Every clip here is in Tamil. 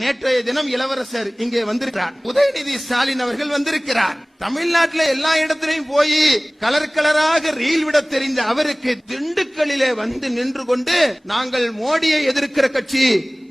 நேற்றைய தினம் இளவரசர் இங்கே வந்திருக்கிறார். உதயநிதி ஸ்டாலின் அவர்கள் வந்திருக்கிறார். தமிழ்நாட்டில் எல்லா இடத்திலையும் போய் கலர் கலராக ரீல் விட தெரிந்த அவருக்கு திண்டுக்கல்லிலே வந்து நின்று கொண்டு நாங்கள் மோடியை எதிர்க்கிற கட்சி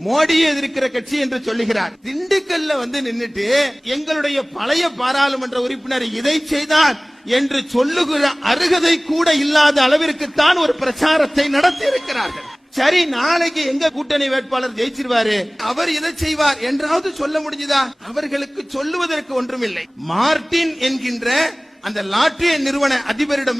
மோடியை எதிர்க்கிற கட்சி என்று சொல்லுகிறார். திண்டுக்கல்ல வந்து நின்னுட்டு எங்களுடைய பழைய பாராளுமன்ற உறுப்பினர் இதை செய்தார் என்று சொல்லுகிற அருகதை கூட இல்லாத அளவிற்கு தான் ஒரு பிரச்சாரத்தை நடத்தி இருக்கிறார்கள் சரி நாளைக்கு எங்க கூட்டணி வேட்பாளர் ஜெயிச்சிருவாரு? அவர் இதை செய்வார் என்றாவது சொல்ல முடிஞ்சுதா? அவர்களுக்கு சொல்லுவதற்கு ஒன்றுமில்லை. மார்டின் என்கின்ற அந்த லாட்டரி நிறுவன அதிபரிடம்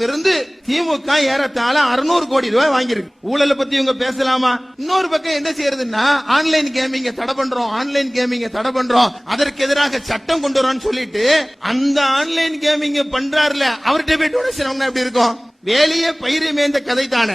இருந்து திமுக ஏறத்தாழ அறுநூறு கோடி ரூபாய் வாங்கியிருக்கு. ஊழலை பத்தி இவங்க பேசலாமா? இன்னொரு பக்கம் என்ன செய்யறதுன்னா ஆன்லைன் கேமிங்க தடை பண்றோம் ஆன்லைன் கேமிங்க தடை பண்றோம் அதற்கு எதிராக சட்டம் கொண்டு வரோம்னு சொல்லிட்டு அந்த ஆன்லைன் கேமிங்க பண்றாருல அவர்கிட்ட போய் டொனேஷன் எப்படி இருக்கும்? வேலையே பயிர் மேய்ந்த கதை தானே.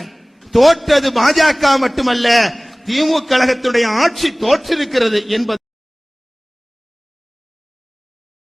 தோற்றது பாஜக மட்டுமல்ல திமுக கழகத்துடைய ஆட்சி தோற்றிருக்கிறது என்பது